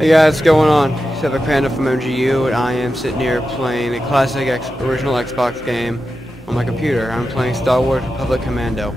Hey guys, what's going on? Epic Panda from MGU, and I am sitting here playing a classic X original Xbox game on my computer. I'm playing Star Wars Republic Commando.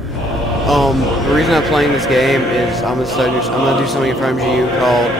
Um, the reason I'm playing this game is I'm gonna start. I'm gonna do something for MGU called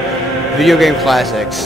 Video Game Classics,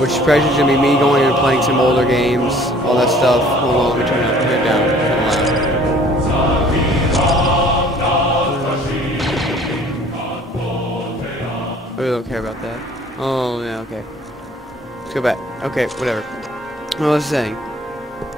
which is gonna be me going and playing some older games, all that stuff. Hold on, let me turn it, turn it down. I really don't care about that. Oh, yeah, okay. Let's go back. Okay, whatever. What I was saying.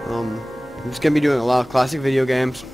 Um, I'm just going to be doing a lot of classic video games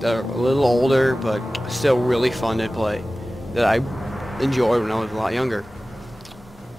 that are a little older, but still really fun to play. That I enjoyed when I was a lot younger.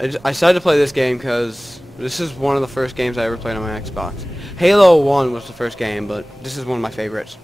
I, I decided to play this game because this is one of the first games I ever played on my Xbox. Halo 1 was the first game, but this is one of my favorites.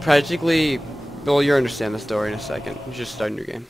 Practically, well, you'll understand the story in a second. Just start a new game.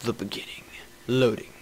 The beginning. Loading.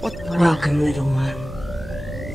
What? Welcome, little one.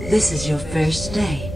This is your first day.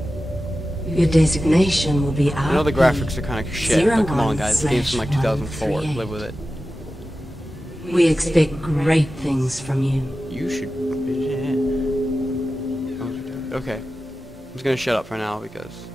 Your designation will be I know the graphics are kind of shit, but come on guys, the game's from like 2004. Live with it. We expect great things from you. You should... Okay. I'm just gonna shut up for now because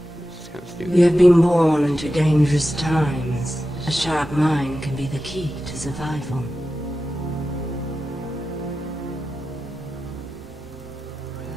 You have been born into dangerous times. A sharp mind can be the key to survival.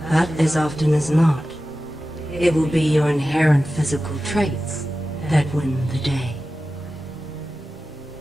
But as often as not, it will be your inherent physical traits that win the day.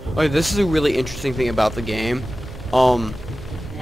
Okay, this is a really interesting thing about the game. Um,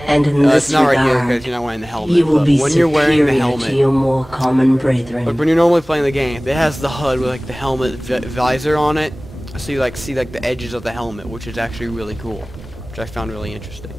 And in uh, this it's not right here because you're not wearing the helmet. you will but be when you're wearing the helmet, to your more common brethren. Like when you're normally playing the game, it has the HUD with like the helmet visor on it, so you like see like the edges of the helmet, which is actually really cool, which I found really interesting.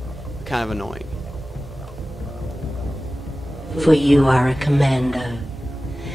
Kind of annoying. For you are a commando,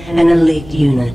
an elite unit,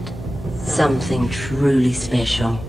something truly special.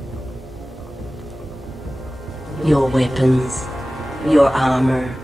Your weapons, your armor,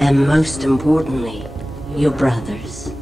and most importantly, your brothers.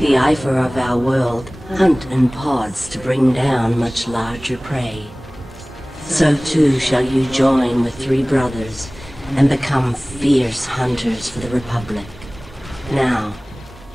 The Ifer of our world hunt in pods to bring down much larger prey. So too shall you join with three brothers and become fierce hunters for the Republic. Now,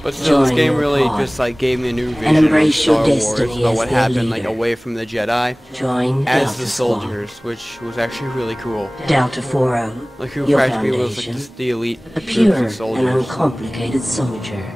but still, this game really pod. just like gave me a new vision of Star Wars about what happened like away from the Jedi join as Delta the Squad. soldiers, which was actually really cool. Delta 4 Like who your practically was like just the elite a pure and uncomplicated soldier.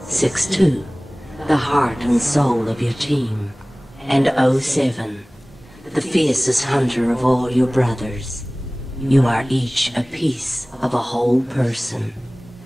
6-2, the heart and soul of your team. And 07, the fiercest hunter of all your brothers. You are each a piece of a whole person.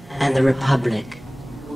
And the Republic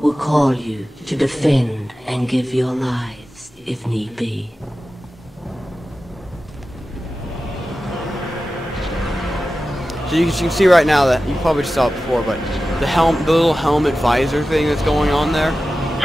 will call you to defend and give your lives if need be. So you can, see right now that you probably saw it before, but the helm, the little helmet visor thing that's going on there,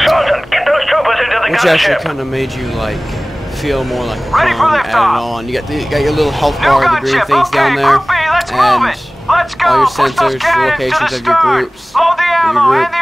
Sergeant, get those troopers into the which actually kind of made you like feel more like Ready for fun liftoff. added on. You got the, you got your little health bar, the green gunship. things okay, down there, Group B, let's move and it. Let's go. all your Push sensors, the locations to of your groups, Load the of your ammo group.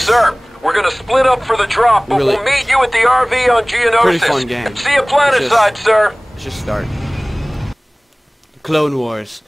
Sir, we're gonna split up for the drop, but Really- we'll meet you at the RV on Geonosis. Pretty fun game. See you planetside, Just- sir. Let's just start. Clone Wars.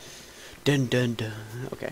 Dun dun dun. Okay.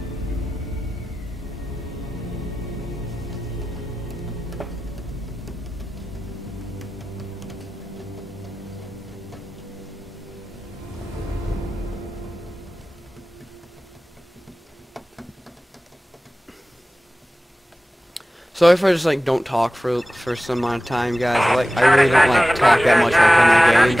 Sorry if I just like don't talk for for some amount of time, guys. I, like I really don't like talk that much when I play my games,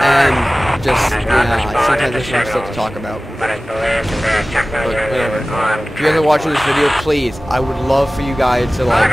and just yeah, I sometimes there's some stuff to talk about. But whatever. If you guys are watching this video, please, I would love for you guys to like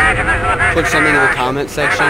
put something in the comment section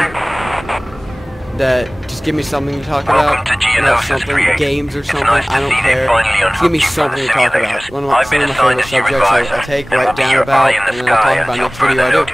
that just give me something to talk about. to you know, something, games or something. nice I don't care. Just give me unhooked you from something to talk about. One of my, some of my favorite subjects I, I take, write down about, and then I'll talk about next video I do.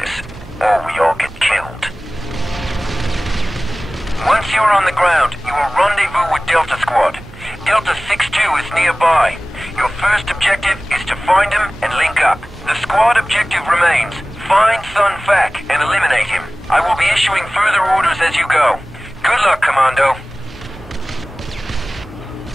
or we all get killed. Once you are on the ground, you will rendezvous with Delta Squad. Delta 6-2 is nearby. Your first objective is to find him and link up. The squad objective remains. Find Sun Fac and eliminate him. I will be issuing further orders as you go. Good luck, Commando.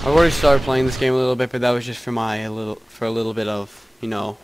I've already started playing this game a little bit, but that was just for my a little for a little bit of you know.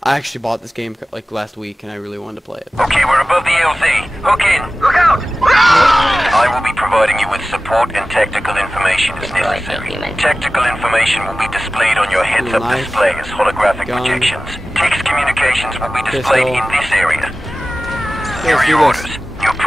I actually bought this game like last week, and I really wanted to play it. Okay, we're above the LZ. Hook in. Look out! I will be providing you with support and tactical information as necessary. Tactical information will be displayed on your heads-up display as holographic gun, projections. Text communications will be displayed pistol. in this area. Yeah, Here are your orders.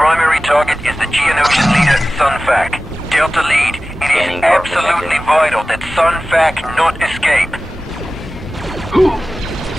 Your primary target is the Geonosian leader, Sun Fac. Delta lead, it is absolutely vital that Sun Fac not escape.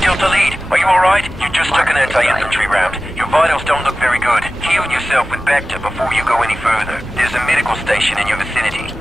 Delta lead, are you alright? You just took an anti-infantry round. Your vitals don't look very good. Heal yourself with Bacta before you go any further. There's a medical station in your vicinity.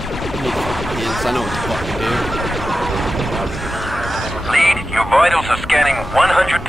Yes, I know what to fucking vitals are scanning 100%.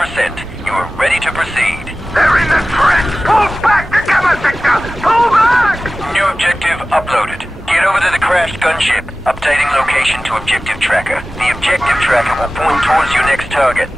You are ready to proceed. They're in the trench! Pull back the gamma sector! Pull back! New objective uploaded. Get over to the crashed gunship. Updating location to objective tracker. The objective tracker will point towards your next target.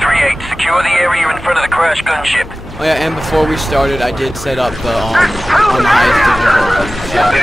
3-8, secure the area in front of the crashed gunship. Oh yeah, and before we started, I did set up the um on the highest difficulty. So I'm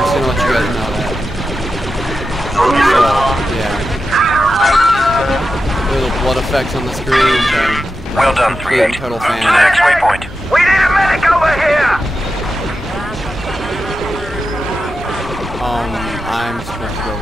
just gonna let you guys know that. Yeah, little blood effects on the screen. which I'm Well done, 3-8. total Move to the next waypoint. We need a medic over here! Um, I'm supposed to go.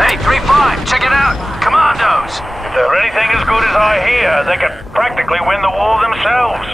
Hey, 3-5, check it out. Commandos. If they're anything as good as I hear, they could practically win the war themselves.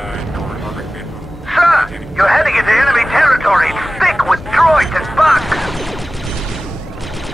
Sir, you're heading into enemy territory, thick with droids and bugs!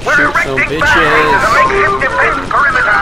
We're Shoot some erecting barricades as a bitches. makeshift perimeter!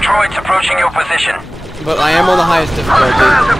Droids approaching your position. But I am on the highest difficulty.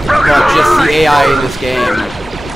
But just the AI in this game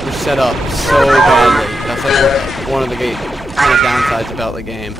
was set up so badly. That's like one of the ga- kind of downsides about the game.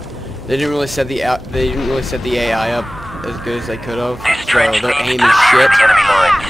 They didn't really set the out- they didn't really set the AI up as good as they could have. So their aim is shit. the enemy lines.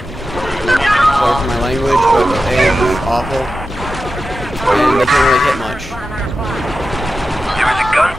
Sorry for my language, but their aim is awful. And they can't really hit much.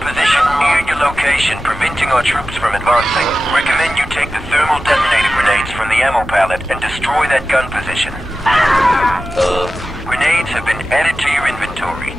There is a gun position near your location preventing our troops from advancing. Recommend you take the thermal detonator grenades from the ammo pallet and destroy that gun position. Uh. Grenades have been added to your inventory.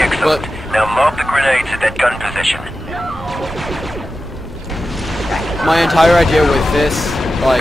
Excellent. But- now lob the grenades at that gun position. My entire idea with this, like,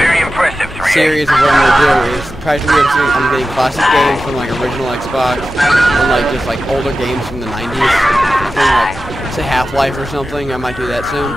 series of what I'm gonna do is practically I'm I'm getting classic games from like original Xbox and like just like older games from the 90s. I think like say Half-Life or something. I might do that soon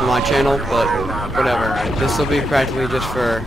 on my channel, but whatever. This will be practically just for.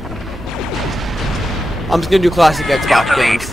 I'm just gonna do classic Xbox games.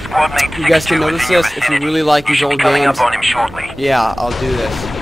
You guys can notice is in your this if you really like these old games. up on him shortly. Yeah, I'll do this.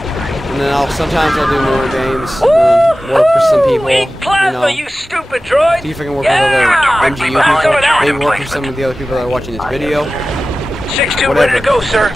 And then I'll sometimes I'll do more games, um, work for some people, you know. you stupid droid! See if I can work Yeah! with other MGU Behind people. Maybe work with some of the other people that are watching this video. 6-2 ready to go, sir.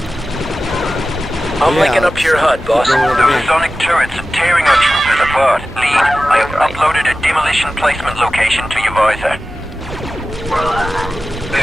I'm Yeah, linking up to your HUD, boss. Going over Those sonic turrets are tearing our troopers apart. Lead, I have uploaded a demolition placement location to your visor.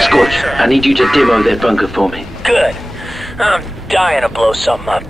Scorch, I need you to demo that bunker for me. Good. I'm dying to blow something up.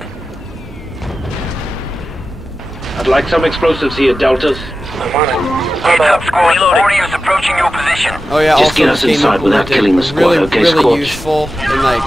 I'd like some explosives here, Deltas. I'm on it. I'm Heads up, squad. Reloading. Warriors approaching your position. Oh yeah, Just also get this us game inside without implemented killing the squad, really, okay, really Scorch? useful in like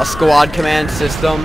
a squad command system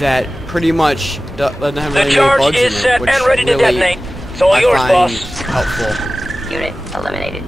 that pretty much doesn't have The really charge bugs is in set it, which and ready to really detonate. It's all I yours, find boss. helpful Unit eliminated.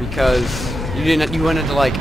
because you didn't you wanted to like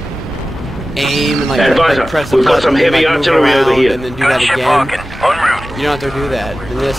aim and like, Advisor, like press the we've got button some and, heavy like, artillery over here. and then do that again. Larkin, en route. You don't have to do that. In this,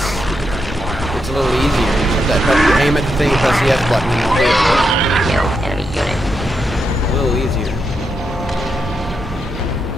it's a little easier. You just have to press- you aim at the thing and press the F button and it'll do it. Kill enemy unit. A little easier.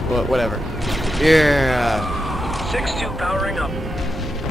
But whatever. Yeah. 6-2 powering up.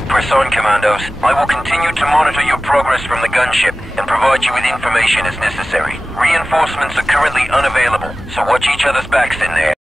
Press on, Commandos. I will continue to monitor your progress from the gunship and provide you with information as necessary. Reinforcements are currently unavailable, so watch each other's backs in there.